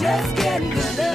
just getting good.